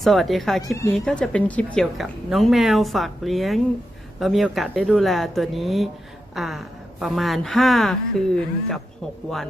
สวัสดีค่ะ คลิปนี้ก็จะเป็นคลิปเกี่ยวกับน้องแมวฝากเลี้ยง เรามีโอกาสได้ดูแลตัวนี้ประมาณ 5 คืนกับ 6 วัน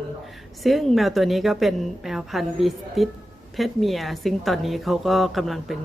ซึ่งแมวตัวนี้ก็เป็นแมวพันธุ์บิสติสเพศเมีย ซึ่งตอนนี้เขาก็กำลังเป็น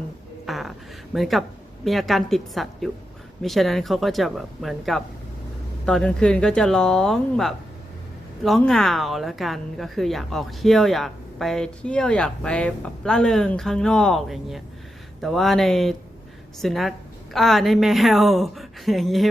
เหมือนกับมีอาการติดสัตว์อยู่มิฉะนั้นเขาก็จะแบบเหมือนกับตอนกลางคืนก็จะร้องแบบร้องเหงาแล้วกันก็คืออยากออกเที่ยวอยาก ไปเที่ยวอยากไปแบบล่าเริงข้างนอกอย่างเงี้ยแต่ว่าในสุนัขอ่าในแมว อย่างนี้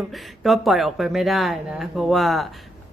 ก็ปล่อยออกไปไม่ได้นะ เพราะว่า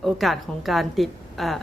โอกาสของการติดอ่า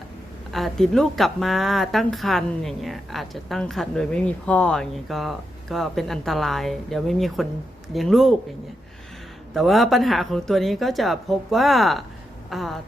อ่าติดลูกกลับมาตั้งครรภ์อย่างเงี้ยอาจจะตั้งครรภ์โดยไม่มีพ่ออย่างเงี้ยก็ก็เป็นอันตราย เดี๋ยวไม่มีคนเลี้ยงลูกอย่างเงี้ยแต่ว่าปัญหาของตัวนี้ก็จะพบว่าอ่า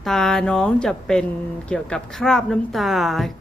ตาน้องจะเป็นเกี่ยวกับคราบน้ำตา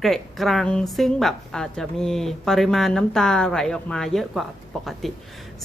เกะกรัง ซึ่งแบบอาจจะมีปริมาณน้ำตาไหลออกมาเยอะกว่าปกติ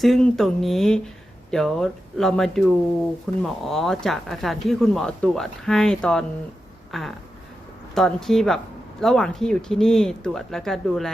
ซึ่งตรงนี้เดี๋ยวเรามาดูคุณหมอจากอาการที่คุณหมอตรวจให้ตอนอตอนที่แบบระหว่างที่อยู่ที่นี่ตรวจแล้วก็ดูแล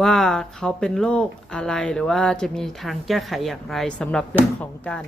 ว่าเขาเป็นโรคอะไรหรือว่าจะมีทางแก้ไขอย่างไรสำหรับเรื่องของการ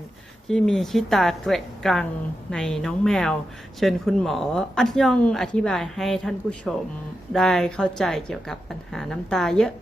ที่มีขี้ตาเกระกรังในน้องแมว เชิญคุณหมออัดย่องอธิบายให้ท่านผู้ชมได้เข้าใจเกี่ยวกับปัญหาน้ำตาเยอะ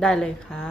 ได้เลยค่ะ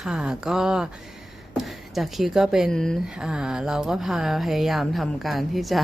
ค่ะก็จากคลิปก็เป็นอ่าเราก็พาพยายามทำการที่จะ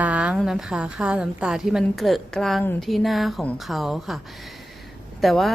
ล้างน้ำพาค่าน้ำตาที่มันเกลอะกลังที่หน้าของเขาค่ะ แต่ว่า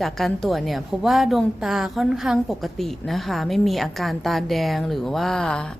จากการตรวจเนี่ยพบว่าดวงตาค่อนข้างปกตินะคะ ไม่มีอาการตาแดงหรือว่า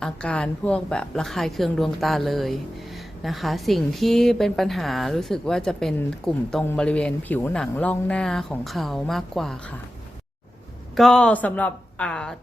อาการพวกแบบระคายเคืองดวงตาเลยนะคะ สิ่งที่เป็นปัญหารู้สึกว่าจะเป็นกลุ่มตรงบริเวณผิวหนังล่องหน้าของเขามากกว่าค่ะ ก็สำหรับ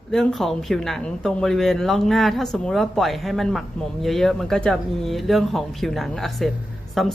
เรื่องของผิวหนังตรงบริเวณร่องหน้า ถ้าสมมุติว่าปล่อยให้มันหมักหมมเยอะๆ มันก็จะมีเรื่องของผิวหนังอักเสบ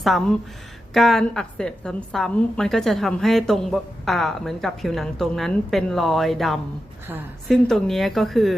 ซ้ำๆ การอักเสบซ้ำๆมันก็จะทำให้ตรงอ่าเหมือนกับผิวหนังตรงนั้นเป็นรอยดำค่ะ ซึ่งตรงเนี้ยก็คือ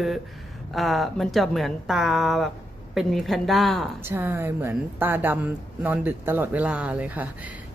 อามันจะเหมือนตาแบบเป็นมีแพนด้า ใช่เหมือนตาดำนอนดึกตลอดเวลาเลยค่ะ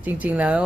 จริงๆแล้ว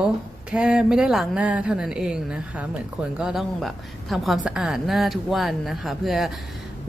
แค่ไม่ได้ล้างหน้าเท่านั้นเองนะคะ เหมือนคนก็ต้องแบบทำความสะอาดหน้าทุกวันนะคะ เพื่อ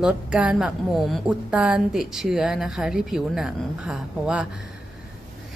ลดการหมักหมมอุดตันติดเชื้อนะคะ ที่ผิวหนังค่ะ เพราะว่า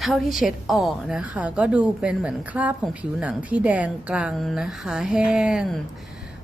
เท่าที่เช็ดออกนะคะ ก็ดูเป็นเหมือนคราบของผิวหนังที่แดงกรังนะคะ แห้ง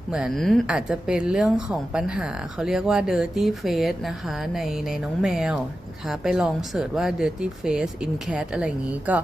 เหมือนอาจจะเป็นเรื่องของปัญหาเขาเรียกว่า dirty face นะคะ ในในน้องแมวนะคะไปลองเสิร์ชว่า dirty face in cat อะไรอย่างนี้ก็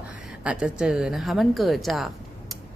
อาจจะเจอนะคะ มันเกิดจาก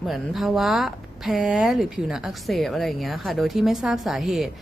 เหมือนภาวะแพ้หรือผิวหนังอักเสบอะไรอย่างเงี้ยค่ะ โดยที่ไม่ทราบสาเหตุ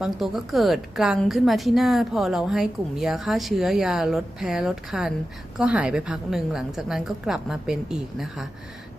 บางตัวก็เกิดกลังขึ้นมาที่หน้า พอเราให้กลุ่มยาฆ่าเชื้อยาลดแพ้ลดคัน ก็หายไปพักหนึ่งหลังจากนั้นก็กลับมาเป็นอีกนะคะ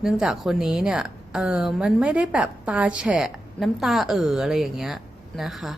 เนื่องจากคนนี้เนี่ยเออมันไม่ได้แบบตาแฉะน้ำตาเอ่ออะไรอย่างเงี้ยนะคะ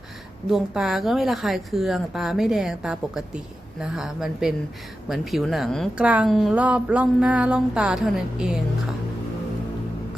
ดวงตาก็ไม่ระคายเคือง ตาไม่แดงตาปกตินะคะ มันเป็นเหมือนผิวหนังกลางรอบล่องหน้าล่องตาเท่านั้นเองค่ะ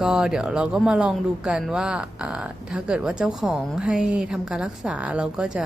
ก็เดี๋ยวเราก็มาลองดูกันว่าถ้าเกิดว่าเจ้าของให้ทำการรักษาเราก็จะ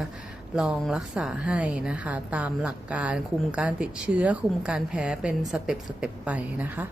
ลองรักษาให้นะคะ ตามหลักการคุมการติดเชื้อ คุมการแพ้เป็นสเต็ปสเต็ปไปนะคะ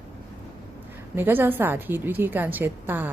นี่ก็จะสาธิตวิธีการเช็ดตา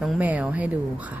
น้องแมวให้ดูค่ะ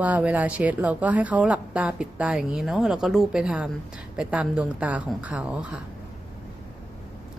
ว่าเวลาเช็ดเราก็ให้เขาหลับตาปิดตาอย่างนี้เนาะเราก็ลูบไปทำไปตามดวงตาของเขาค่ะ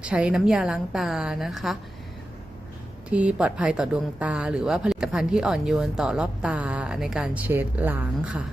ใช้น้ำยาล้างตานะคะ ที่ปลอดภัยต่อดวงตา หรือว่าผลิตภัณฑ์ที่อ่อนโยนต่อรอบตาในการเช็ดล้างค่ะ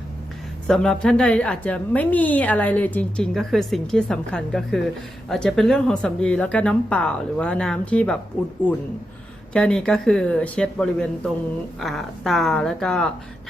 สำหรับท่านใดอาจจะไม่มีอะไรเลยจริง ๆ ก็คือสิ่งที่สำคัญก็คือ อาจจะเป็นเรื่องของสำลีแล้วก็น้ำเปล่าหรือว่าน้ำที่แบบอุ่นๆ แค่นี้ก็คือเช็ดบริเวณตรงาตาแล้วก็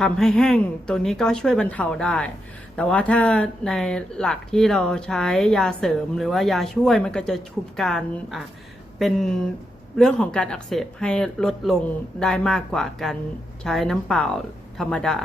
ทำให้แห้งตรงนี้ก็ช่วยบรรเทาได้ แต่ว่าถ้าในหลักที่เราใช้ยาเสริมหรือว่ายาช่วยมันก็จะคุมการเป็น เรื่องของการอักเสบให้ลดลงได้มากกว่าการใช้น้ำเปล่าธรรมดา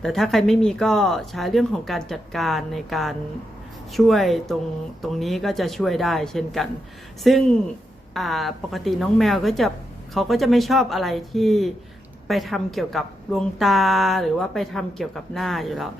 แต่ถ้าใครไม่มีก็ใช้เรื่องของการจัดการในการช่วยตรงตรงนี้ก็จะช่วยได้เช่นกัน ซึ่งปกติน้องแมวก็จะเขาก็จะไม่ชอบอะไรที่ไปทำเกี่ยวกับดวงตาหรือว่าไปทำเกี่ยวกับหน้าอยู่แล้ว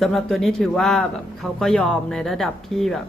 สำหรับตัวนี้ถือว่าแบบเขาก็ยอมในระดับที่แบบ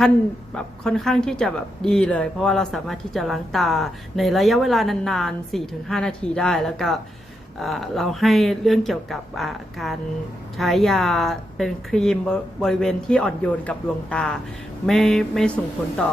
ขั้นแบบค่อนข้างที่จะแบบดีเลย เพราะว่าเราสามารถที่จะล้างตาในระยะเวลานานๆ 4-5 นาทีได้แล้วก็เอ่อเราให้เรื่องเกี่ยวกับอ่าการใช้ยาเป็นครีมบบริเวณที่อ่อนโยนกับดวงตา ไม่ไม่ส่งผลต่อ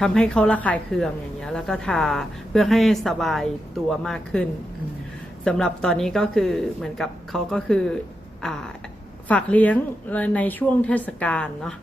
ทำให้เขาระคายเคืองอย่างเงี้ยแล้วก็ทาเพื่อให้สบายตัวมากขึ้นสำหรับตอนนี้ก็คือเหมือนกับเขาก็คืออาฝากเลี้ยงในช่วงเทศกาลเนาะ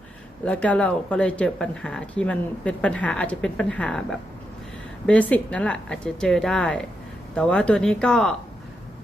แล้วก็เราก็เลยเจอปัญหาที่มันเป็นปัญหาอาจจะเป็นปัญหาแบบเบสิกนั่นแหละอาจจะเจอได้ แต่ว่าตัวนี้ก็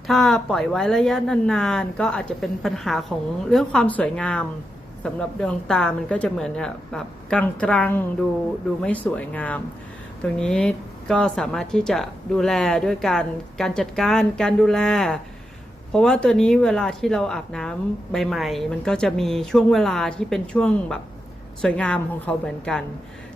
ถ้าปล่อยไว้ระยะนานๆก็อาจจะเป็นปัญหาของเรื่องความสวยงามสำหรับดวงตามันก็จะเหมือนแบบกลางๆดูดูไม่สวยงาม ตรงนี้ก็สามารถที่จะดูแลด้วยการการจัดการการดูแล เพราะว่าตัวนี้เวลาที่เราอาบน้ำใบใหม่ มันก็จะมีช่วงเวลาที่เป็นช่วงแบบ สวยงามของเขาเหมือนกัน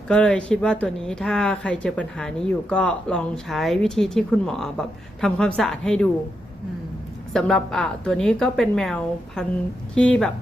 ก็เลยคิดว่าตัวนี้ถ้าใครเจอปัญหานี้อยู่ก็ลองใช้วิธีที่คุณหมอแบบทำความสะอาดให้ดูสำหรับอ่าตัวนี้ก็เป็นแมวพันธุ์ที่แบบ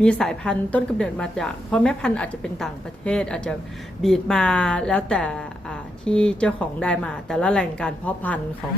มีสายพันธุ์ต้นกำเนิดมาจากเพราะแม่พันธุ์อาจจะเป็นต่างประเทศ อาจจะบีดมาแล้วแต่อ่าที่เจ้าของได้มา แต่ละแหล่งการเพาะพันธุ์ของ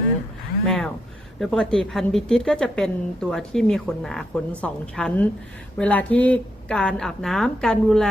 แมว ดยปกติพันธุ์บิติสก็จะเป็นตัวที่มีขนหนาขนสองชั้น เวลาที่การอาบน้ำการดูแล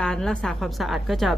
การรักษาความสะอาดก็จะ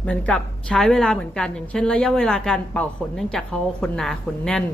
เหมือนกับใช้เวลาเหมือนกัน อย่างเช่น ระยะเวลาการเป่าขนเนื่องจากเขาขนหนาขนแน่น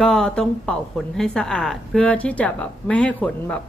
ก็ต้องเป่าขนให้สะอาด เพื่อที่จะแบบไม่ให้ขนแบบ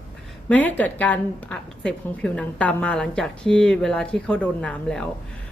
ไม่ให้เกิดการอักเสบของผิวหนังตามมาหลังจากที่เวลาที่เขาโดนน้ำแล้ว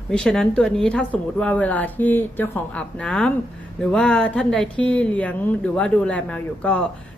มิฉะนั้นตัวนี้ถ้าสมมติว่าเวลาที่เจ้าของอาบน้ำหรือว่าท่านใดที่เลี้ยงหรือว่าดูแลแมวอยู่ก็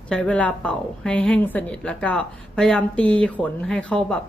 ใช้เวลาเป่าให้แห้งสนิทแล้วก็พยายามตีขนให้เขาแบบ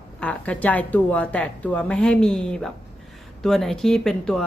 กระจายตัวแตกตัวไม่ให้มีแบบตัวไหนที่เป็นตัว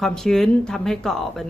ความชื้นทำให้ก่อเป็น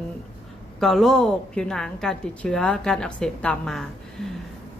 ก่อโรคผิวหนังการติดเชื้อการอักเสบตามมา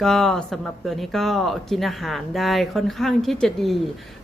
ก็สำหรับตัวนี้ก็กินอาหารได้ค่อนข้างที่จะดี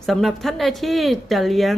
สำหรับท่านใดที่จะเลี้ยง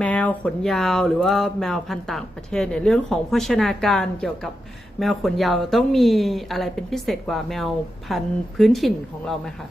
แมวขนยาวหรือว่าแมวพันธุ์ต่างประเทศเนี่ยเรื่องของโภชนาการเกี่ยวกับแมวขนยาวต้องมีอะไรเป็นพิเศษกว่าแมวพันธุ์พื้นถิ่นของเราไหมคะ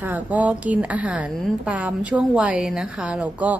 ค่ะก็กินอาหารตามช่วงวัยนะคะแล้วก็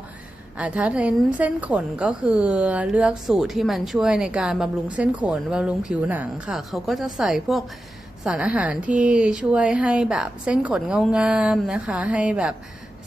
ถ้าเน้นเส้นขนก็คือเลือกสูตรที่มันช่วยในการบำรุงเส้นขนบำรุงผิวหนังค่ะเขาก็จะใส่พวกสารอาหารที่ช่วยให้แบบเส้นขนเงางามนะคะ ให้แบบ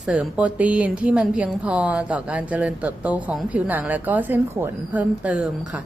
เสริมโปรตีนที่มันเพียงพอต่อการเจริญเติบโตของผิวหนังแล้วก็เส้นขนเพิ่มเติมค่ะ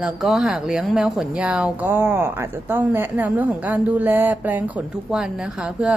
แล้วก็หากเลี้ยงแมวขนยาวก็อาจจะต้องแนะนำเรื่องของการดูแลแปลงขนทุกวันนะคะ เพื่อ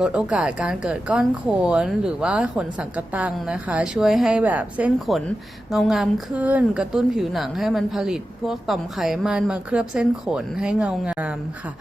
ลดโอกาสการเกิดก้อนขนหรือว่าขนสังกะตังนะคะ ช่วยให้แบบเส้นขนเงางามขึ้น กระตุ้นผิวหนังให้มันผลิตพวกต่อมไขมันมาเคลือบเส้นขนให้เงางามค่ะ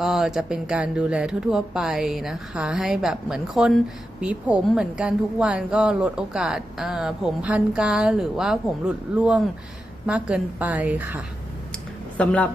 ก็จะเป็นการดูแลทั่ว ๆ ไปนะคะ ให้แบบเหมือนคนหวีผมเหมือนกันทุกวันก็ลดโอกาสผมพันกาหรือว่าผมหลุดร่วงมากเกินไปค่ะสำหรับ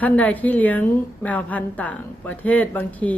ท่านใดที่เลี้ยงแมวพันธุ์ต่างประเทศบางที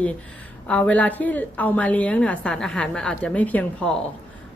เวลาที่เอามาเลี้ยงเนี่ยสารอาหารมันอาจจะไม่เพียงพอ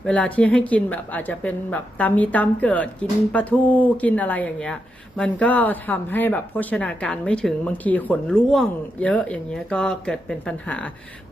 เวลาที่ให้กินแบบอาจจะเป็นแบบตามมีตามเกิดกินปลาทูกินอะไรอย่างเงี้ย มันก็ทำให้แบบโภชนาการไม่ถึงบางทีขนร่วง เยอะอย่างเงี้ยก็เกิดเป็นปัญหา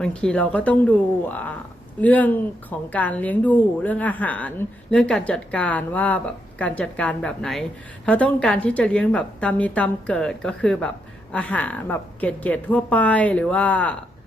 บางทีเราก็ต้องดูเรื่องของการเลี้ยงดูเรื่องอาหาร เรื่องการจัดการว่าแบบการจัดการแบบไหน ถ้าต้องการที่จะเลี้ยงแบบตามมีตามเกิดก็คือแบบอาหารแบบเกรดเกรดทั่วไปหรือว่า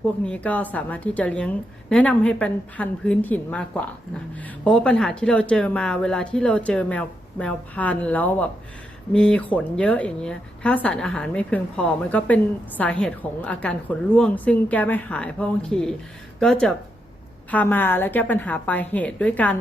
พวกนี้ก็สามารถที่จะเลี้ยงแนะนำให้เป็นพันธุ์พื้นถิ่นมากกว่านะเพราะว่าปัญหาที่เราเจอมาเวลาที่เราเจอแมวแมวพันธุ์แล้วแบบมีขนเยอะอย่างเงี้ย ถ้าสารอาหารไม่เพียงพอ มันก็เป็นสาเหตุของอาการขนร่วง ซึ่งแก้ไม่หายเพราะบางทีก็จะพามาและแก้ปัญหาปลายเหตุด้วยการ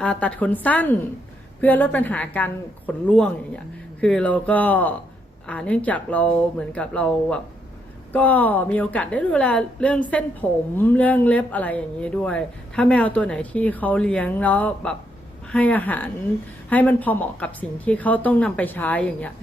อ่าตัดขนสั้น เพื่อลดปัญหาการขนร่วงอย่างเงี้ย คือเราก็อ่าเนื่องจากเราเหมือนกับเราแบบ ก็มีโอกาสได้ดูแลเรื่องเส้นผมเรื่องเล็บอะไรอย่างนี้ด้วย ถ้าแมวตัวไหนที่เขาเลี้ยงแล้วแบบให้อาหารให้มันพอเหมาะกับสิ่งที่เขาต้องนำไปใช้อย่างเงี้ย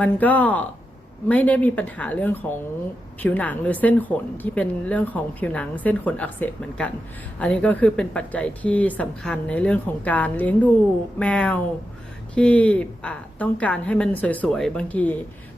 มันก็ไม่ได้มีปัญหาเรื่องของผิวหนังหรือเส้นขนที่เป็นเรื่องของผิวหนังเส้นขนอักเสบเหมือนกัน อันนี้ก็คือเป็นปัจจัยที่สำคัญในเรื่องของการเลี้ยงดูแมวที่อ่าต้องการให้มันสวยๆ บางที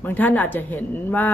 บางท่านอาจจะเห็นว่า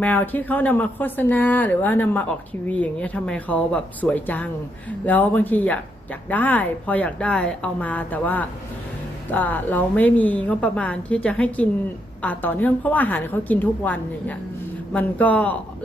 แมวที่เขานำมาโฆษณาหรือว่านำมาออกทีวีอย่างเงี้ยทำไมเขาแบบสวยจัง แล้วบางทีอยากอยากได้ พออยากได้เอามาแต่ว่าอ่าเราไม่มีงบประมาณที่จะให้กินอ่าต่อเนื่องเพราะว่าอาหารเขากินทุกวันอย่างเงี้ยมันก็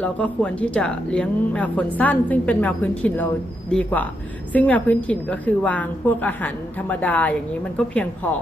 เราก็ควรที่จะเลี้ยงแมวขนสั้น ซึ่งเป็นแมวพื้นถิ่นเราดีกว่า ซึ่งแมวพื้นถิ่นก็คือวางพวกอาหารธรรมดาอย่างนี้มันก็เพียงพอ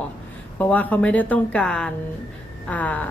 เพราะว่าเขาไม่ได้ต้องการอ่า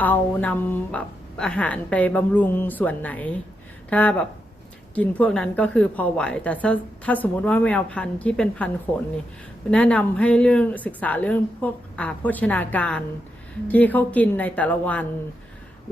เอานำแบบ อาหารไปบำรุงส่วนไหน ถ้าแบบกินพวกนั้นก็คือพอไหว แต่ถ้าถ้าสมมติว่าแมวพันธุ์ที่เป็นพันธุ์ขนนี่แนะนำให้เรื่องศึกษาเรื่องพวกอ่าโภชนาการที่เขากินในแต่ละวัน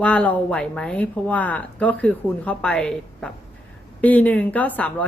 ว่าเราไหวไหม เพราะว่าก็คือคูณเข้าไปแบบปีหนึ่งก็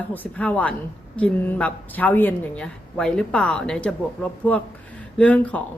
365 วัน กินแบบเช้าเย็นอย่างเงี้ยไหวหรือเปล่าไหนจะบวกลบพวกเรื่องของ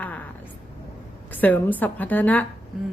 อ่าเสริมสัพพัฒนะ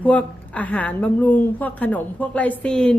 พวกอาหารบำรุง พวกขนมพวกไลซีน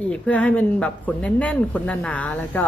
อีกเพื่อให้มันแบบขนแน่นๆขนหนาๆแล้วก็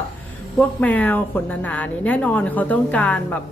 พวกแมวขนหนาๆนี่แน่นอนเขาต้องการแบบ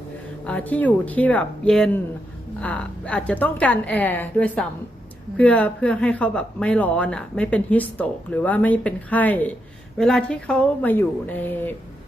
อ่าที่อยู่ที่แบบเย็นอาอาจจะต้องการแอร์ด้วยซ้ำเพื่อเพื่อให้เขาแบบไม่ร้อนอะไม่เป็นฮิสโตกหรือว่าไม่เป็นไข้ เวลาที่เขามาอยู่ใน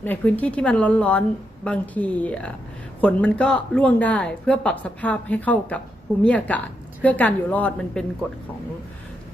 ในพื้นที่ที่มันร้อนๆบางทีอะขนมันก็ร่วงได้เพื่อปรับสภาพให้เข้ากับภูมิอากาศเพื่อการอยู่รอดมันเป็นกฎของ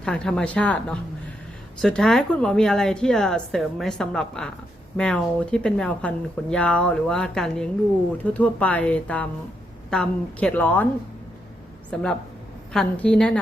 ทางธรรมชาติเนาะสุดท้ายคุณหมอมีอะไรที่จะเสริมไหมสำหรับอะแมวที่เป็นแมวพันธุ์ขนยาว หรือว่าการเลี้ยงดูทั่ว ๆ ไปตามตามเขตร้อนสำหรับพันธุ์ที่แนะน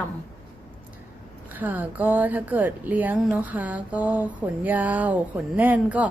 ำค่ะ ก็ถ้าเกิดเลี้ยงนะคะ ก็ขนยาว ขนแน่นก็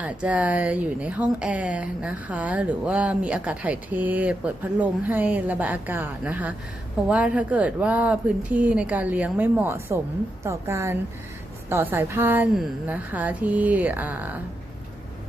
อาจจะอยู่ในห้องแอร์นะคะ หรือว่ามีอากาศถ่ายเท เปิดพัดลมให้ระบายอากาศนะคะ เพราะว่าถ้าเกิดว่าพื้นที่ในการเลี้ยงไม่เหมาะสมต่อการต่อสายพันธุ์นะคะที่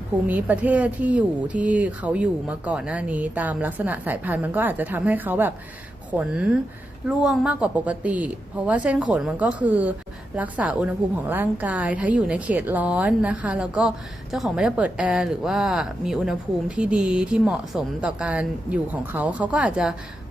ภูมิประเทศที่อยู่ที่เขาอยู่มาก่อนหน้านี้ตามลักษณะสายพันธุ์มันก็อาจจะทำให้เขาแบบขน ร่วงมากกว่าปกติ เพราะว่าเส้นขนมันก็คือรักษาอุณหภูมิของร่างกาย ถ้าอยู่ในเขตร้อนนะคะ แล้วก็เจ้าของไม่ได้เปิดแอร์หรือว่ามีอุณหภูมิที่ดีที่เหมาะสมต่อการอยู่ของเขา เขาก็อาจจะ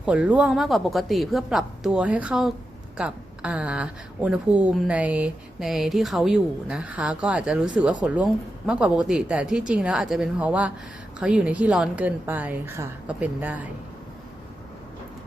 ขนร่วงมากกว่าปกติ เพื่อปรับตัวให้เข้ากับอ่าอุณหภูมิในในที่เขาอยู่นะคะ ก็อาจจะรู้สึกว่าขนร่วงมากกว่าปกติ แต่ที่จริงแล้วอาจจะเป็นเพราะว่าเขาอยู่ในที่ร้อนเกินไปค่ะ ก็เป็นได้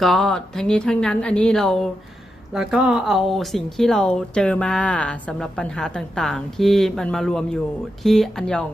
ก็ทั้งนี้ทั้งนั้นอันนี้เราแล้วก็เอาสิ่งที่เราเจอมาสำหรับปัญหาต่างๆ ที่มันมารวมอยู่ที่อันยอง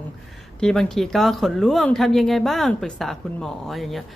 ที่บางทีก็ขนร่วงทำยังไงบ้างปรึกษาคุณหมออย่างเงี้ย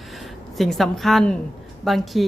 สิ่งสำคัญบางที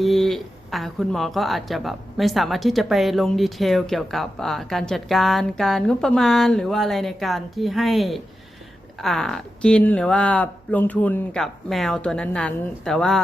คุณหมอก็อาจจะแบบไม่สามารถที่จะไปลงดีเทลเกี่ยวกับการจัดการการงบประมาณหรือว่าอะไรในการที่ให้อากินหรือว่าลงทุนกับแมวตัวนั้นๆ แต่ว่า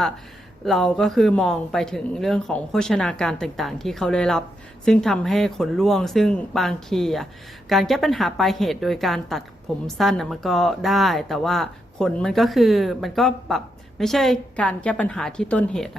เราก็คือมองไปถึงเรื่องของโภชนาการต่างๆ ที่เขาได้รับ ซึ่งทำให้ขนร่วง ซึ่งบางทีอะการแก้ปัญหาปลายเหตุโดยการตัดผมสั้นนะมันก็ได้ แต่ว่าขนมันก็คือมันก็แบบไม่ใช่การแก้ปัญหาที่ต้นเหตุ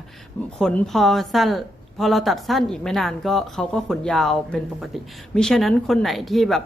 ขนพอสั้นพอเราตัดสั้นอีกไม่นานก็เขาก็ขนยาวเป็นปกติมิฉะนั้นคนไหนที่แบบ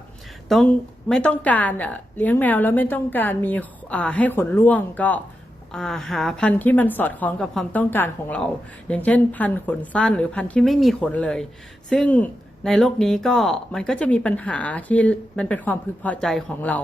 ต้องไม่ต้องการอะเลี้ยงแมวแล้วไม่ต้องการมีให้ขนร่วงก็ หาพันธุ์ที่มันสอดคล้องกับความต้องการของเรา อย่างเช่นพันธุ์ขนสั้นหรือพันธุ์ที่ไม่มีขนเลย ซึ่งในโลกนี้ก็มันก็จะมีปัญหาที่มันเป็นความพึงพอใจของเรา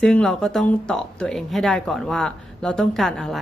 ซึ่งเราก็ต้องตอบตัวเองให้ได้ก่อนว่าเราต้องการอะไร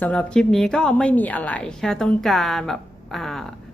สำหรับคลิปนี้ก็ไม่มีอะไร แค่ต้องการแบบ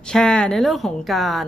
แชร์ในเรื่องของการ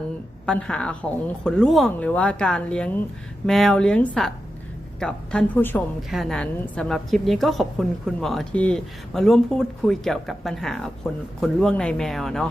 ปัญหาของขนร่วง หรือว่าการเลี้ยงแมวเลี้ยงสัตว์ กับท่านผู้ชมแค่นั้นสำหรับคลิปนี้ก็ขอบคุณคุณหมอที่มาร่วมพูดคุยเกี่ยวกับปัญหาขนคนล่วงในแมวเนาะ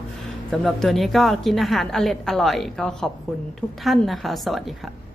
สำหรับตัวนี้ก็กินอาหารอร่อยอร่อยก็ขอบคุณทุกท่านนะคะ สวัสดีค่ะ